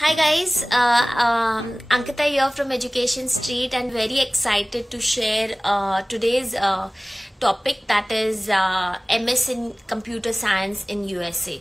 Hi guys, uh, um, Ankita here from Education Street and very excited to share uh, today's uh, topic that is uh, MS in Computer Science in USA.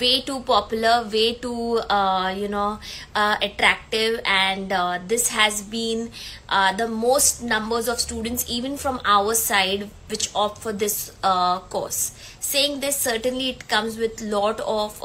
Way too popular, way too uh, you know uh, attractive, and uh, this has been uh, the most numbers of students even from our side which opt for this uh, course. Saying this, certainly it comes with lot of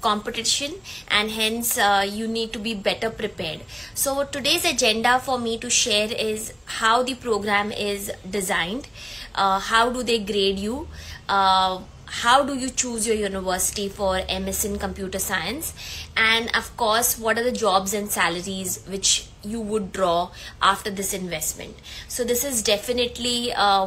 competition and hence uh, you need to be better prepared. So today's agenda for me to share is how the program is designed uh, how do they grade you uh, how do you choose your university for ms in computer science and of course what are the jobs and salaries which you would draw after this investment. So this is definitely uh,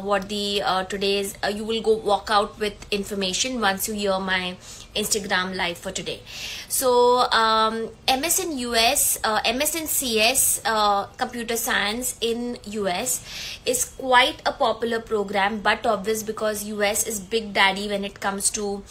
what the uh, today's uh, you will go walk out with information once you hear my instagram live for today. So um, ms in us uh, ms in cs uh, computer science in us is quite a popular program but obvious because us is big daddy when it comes to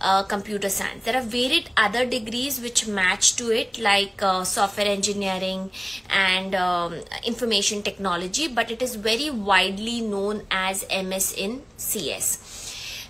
uh, computer science. There are varied other degrees which match to it like uh, software engineering and um, information technology but it is very widely known as ms in cs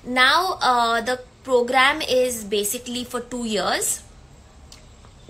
now uh, the program is basically for two years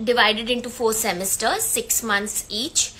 divided into four semesters six months each.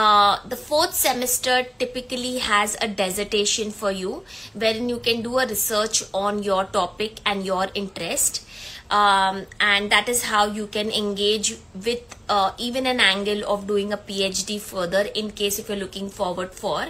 Uh, the fourth semester typically has a dissertation for you wherein you can do a research on your topic and your interest. Um, and that is how you can engage with uh, even an angle of doing a phd further in case if you're looking forward for.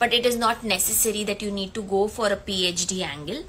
But it is not necessary that you need to go for a phd angle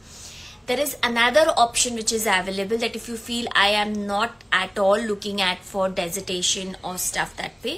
there is another option which is available that if you feel i am not at all looking at for dissertation or stuff that way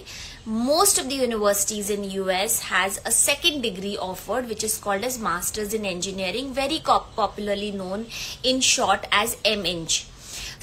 most of the universities in us has a second degree offered which is called as masters in engineering very popularly known in short as meng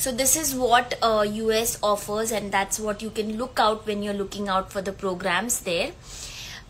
so this is what uh, us offers and that's what you can look out when you're looking out for the programs there.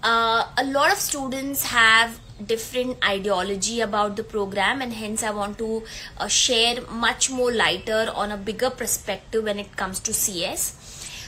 Uh, a lot of students have different ideology about the program and hence i want to uh, share much more lighter on a bigger perspective when it comes to cs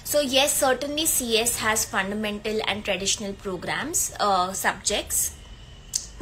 so yes certainly cs has fundamental and traditional programs uh, subjects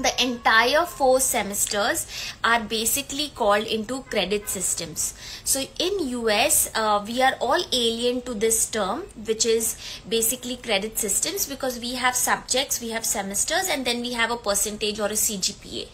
the entire four semesters are basically called into credit systems. So in us uh, we are all alien to this term which is basically credit systems because we have subjects we have semesters and then we have a percentage or a cgpa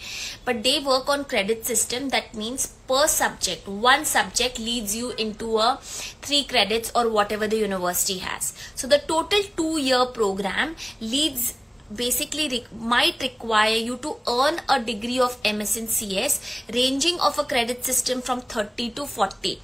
but they work on credit system that means per subject one subject leads you into a three credits or whatever the university has. So the total two year program leads basically re- might require you to earn a degree of MS in CS ranging of a credit system from 30 to 40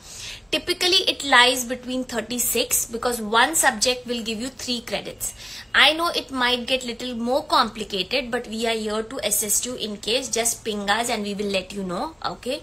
typically it lies between 36 because one subject will give you 3 credits. I know it might get little more complicated but we are here to assist you in case. Just ping us and we will let you know okay?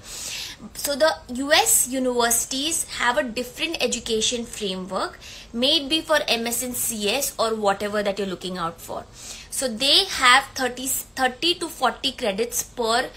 So the us universities have a different education framework maybe for ms in cs or whatever that you're looking out for. So they have 30, 30 to 40 credits per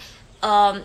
um,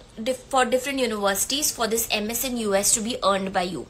for different universities for this MS in US to be earned by you.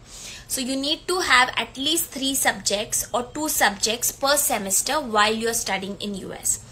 So you need to have at least three subjects or two subjects per semester while you're studying in US.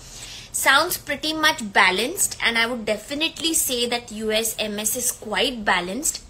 Sounds pretty much balanced and I would definitely say that US MS is quite balanced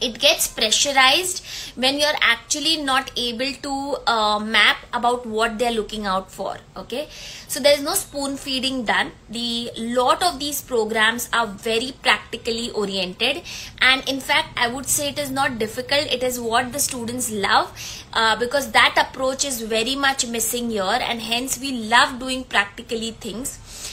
it gets pressurized when you're actually not able to uh, map about what they're looking out for okay? So there is no spoon feeding done. The lot of these programs are very practically oriented. And in fact i would say it is not difficult. It is what the students love uh, because that approach is very much missing here. And hence we love doing practically things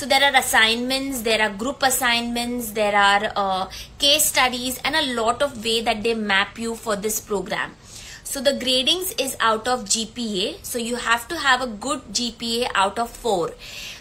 so there are assignments, there are group assignments, there are uh, case studies and a lot of way that they map you for this program. So the gradings is out of GPA. So you have to have a good GPA out of 4.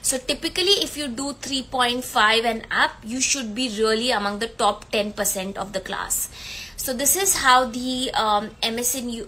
So typically if you do 3.5 and up, you should be really among the top 10% of the class. So this is how the um,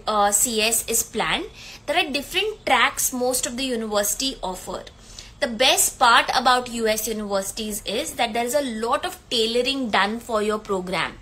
uh, CS is planned. There are different tracks most of the university offer the best part about US universities is that there is a lot of tailoring done for your program.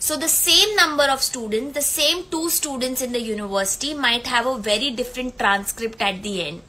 So the same number of students, the same two students in the university might have a very different transcript at the end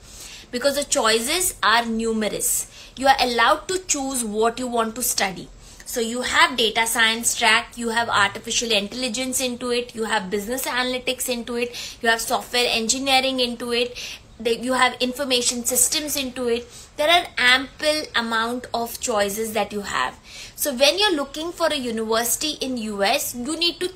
because the choices are numerous. You are allowed to choose what you want to study. So you have data science track, you have artificial intelligence into it, you have business analytics into it, you have software engineering into it, you have information systems into it. There are ample amount of choices that you have. So when you're looking for a university in US, you need to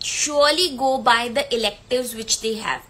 surely go by the electives which they have.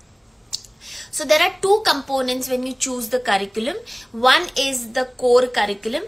So there are two components when you choose the curriculum. One is the core curriculum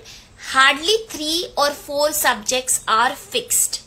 hardly three or four subjects are fixed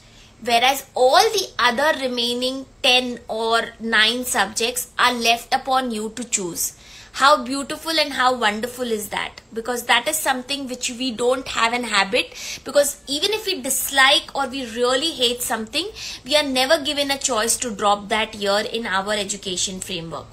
whereas all the other remaining 10 or 9 subjects are left upon you to choose how beautiful and how wonderful is that? Because that is something which we don't have an habit. Because even if we dislike or we really hate something we are never given a choice to drop that year in our education framework.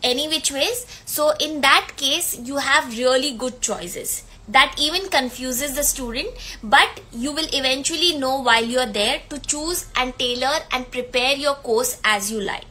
Any which ways so in that case you have really good choices. That even confuses the student but you will eventually know while you are there to choose and tailor and prepare your course as you like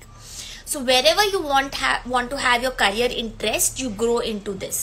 so wherever you want ha- want to have your career interest you grow into this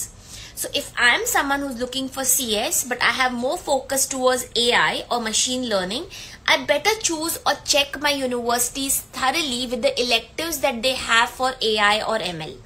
so if i am someone who's looking for cs but i have more focus towards ai or machine learning i better choose or check my universities thoroughly with the electives that they have for ai or ml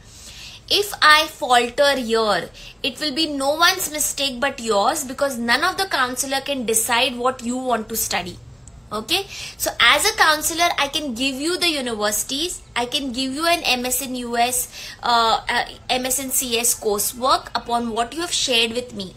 if I falter here, it will be no one's mistake but yours because none of the counselor can decide what you want to study. Okay, so as a counselor, I can give you the universities, I can give you an MS in US, uh, uh, MS in CS coursework upon what you have shared with me.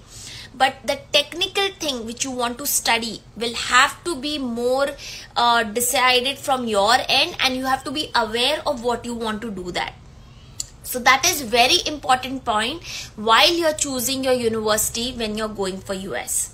But the technical thing which you want to study will have to be more uh, decided from your end, and you have to be aware of what you want to do that so that is very important point while you're choosing your university when you're going for US.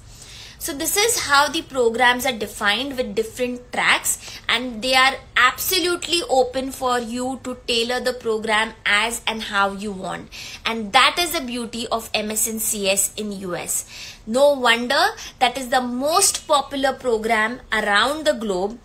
So this is how the programs are defined with different tracks and they are absolutely open for you to tailor the program as and how you want. And that is the beauty of MS in CS in US. No wonder that is the most popular program around the globe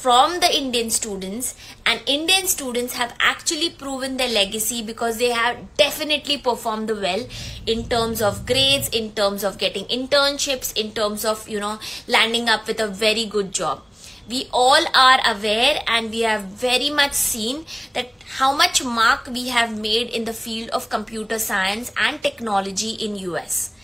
from the Indian students and Indian students have actually proven their legacy because they have definitely performed well in terms of grades, in terms of getting internships, in terms of, you know, landing up with a very good job. We all are aware and we have very much seen that how much mark we have made in the field of computer science and technology in US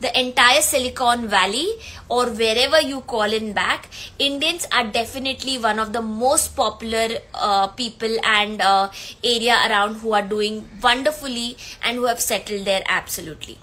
the entire Silicon Valley or wherever you call in back, Indians are definitely one of the most popular uh, people and uh, area around who are doing wonderfully and who have settled there absolutely.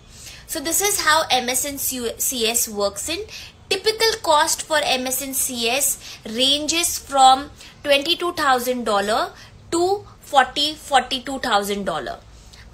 So this is how MS in CS works in. Typical cost for MS in CS ranges from $22,000 to $40, $42,000.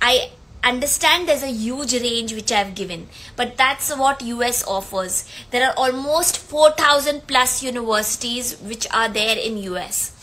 I understand there's a huge range which I've given, but that's what US offers. There are almost 4000 plus universities which are there in US.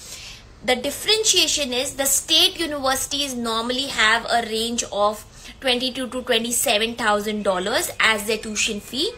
The differentiation is the state universities normally have a range of 22 to 27,000 dollars as their tuition fee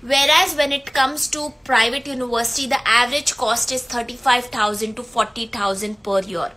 whereas when it comes to private university the average cost is 35,000 to 40,000 per year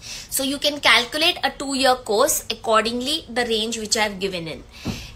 so you can calculate a two year course accordingly the range which I have given in.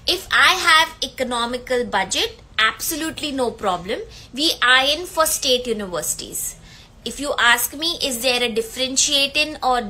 If I have economical budget, absolutely no problem. We are in for state universities. If you ask me, is there a differentiating or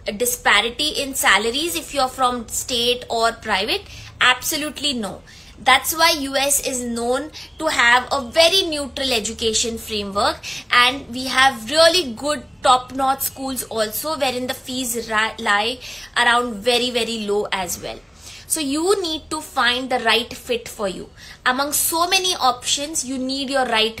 disparity in salaries if you're from state or private? Absolutely no. That's why US is known to have a very neutral education framework and we have really good top-notch schools also wherein the fees lie around very very low as well. So you need to find the right fit for you. Among so many options, you need your right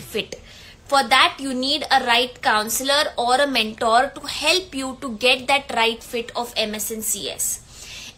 fit. For that, you need a right counselor or a mentor to help you to get that right fit of MS in CS.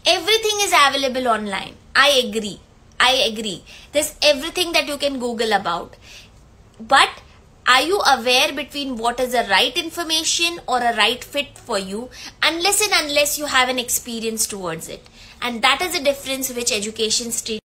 Everything is available online. I agree. I agree. There's everything that you can Google about. But are you aware between what is the right information or a right fit for you unless and unless you have an experience towards it? And that is the difference which education street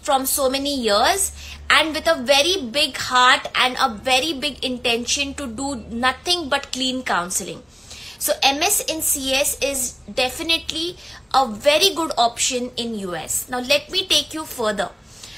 from so many years and with a very big heart and a very big intention to do nothing but clean counseling. So MS in CS is definitely a very good option in US. Now let me take you further.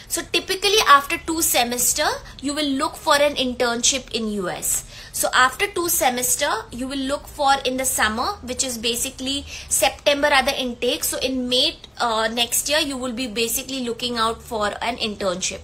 So typically after two semester, you will look for an internship in US. So after two semester, you will look for in the summer, which is basically September are the intake. So in May uh, next year, you will be basically looking out for an internship.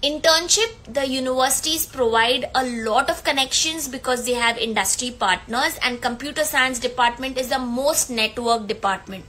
Internship, the universities provide a lot of connections because they have industry partners and computer science department is the most network department.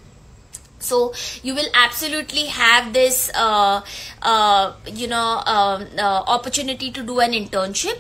So you will absolutely have this uh, uh, you know uh, uh, opportunity to do an internship.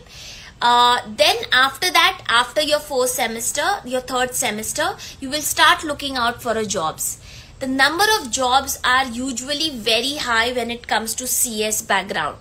Uh, then after that after your fourth semester your third semester you will start looking out for a jobs. The number of jobs are usually very high when it comes to cs background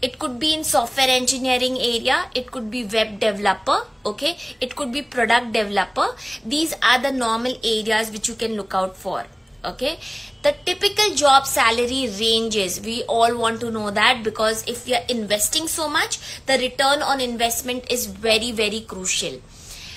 it could be in software engineering area it could be web developer okay? It could be product developer. These are the normal areas which you can look out for okay? The typical job salary ranges we all want to know that because if we are investing so much the return on investment is very very crucial.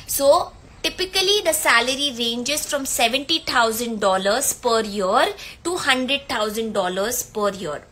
So typically the salary ranges from $70000 per year to $100000 per year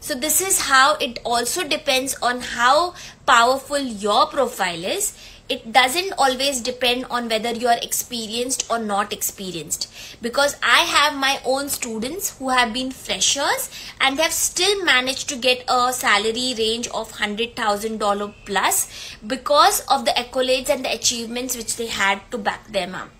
so this is how it also depends on how powerful your profile is. It doesn't always depend on whether you are experienced or not experienced. Because i have my own students who have been freshers and they have still managed to get a salary range of $100000 plus because of the accolades and the achievements which they had to back them up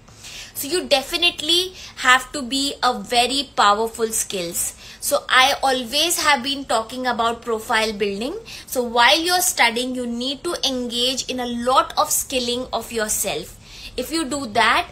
so you definitely have to be a very powerful skills so I always have been talking about profile building. So while you're studying, you need to engage in a lot of skilling of yourself. If you do that,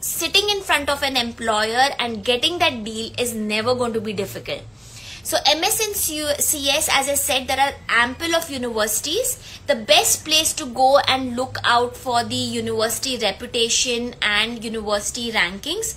sitting in front of an employer and getting that deal is never going to be difficult. So MS in CS, as I said, there are ample of universities. The best place to go and look out for the university reputation and university rankings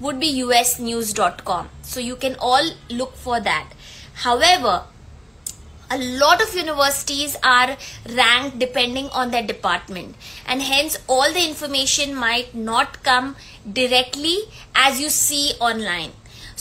would be usnews.com. So you can all look for that. However, a lot of universities are ranked depending on their department and hence all the information might not come directly as you see online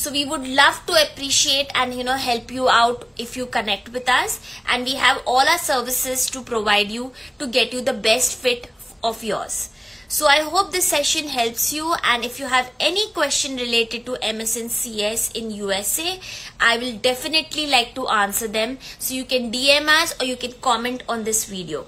so we would love to appreciate and you know help you out if you connect with us and we have all our services to provide you to get you the best fit of yours so I hope this session helps you and if you have any question related to MS in CS in USA, I will definitely like to answer them. So you can DM us or you can comment on this video.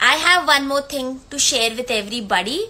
I have one more thing to share with everybody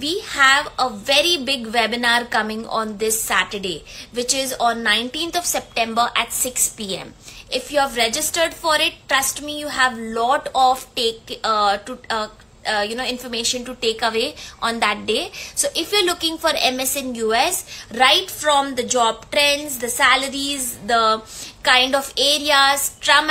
we have a very big webinar coming on this Saturday, which is on 19th of September at 6 p.m. If you have registered for it, trust me, you have a lot of take uh, to uh, uh, you know information to take away on that day so if you're looking for ms in us right from the job trends the salaries the kind of areas scrum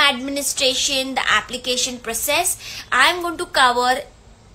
administration the application process i'm going to cover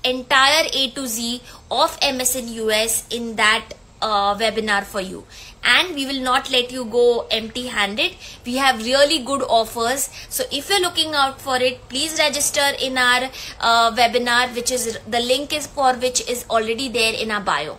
entire a to z of ms in us in that uh, webinar for you. And we will not let you go empty handed we have really good offers. So if you're looking out for it please register in our uh, webinar which is the link is for which is already there in our bio.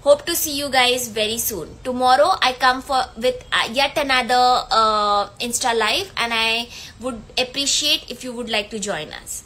Hope to see you guys very soon. Tomorrow i come for with uh, yet another uh, insta live and i would appreciate if you would like to join us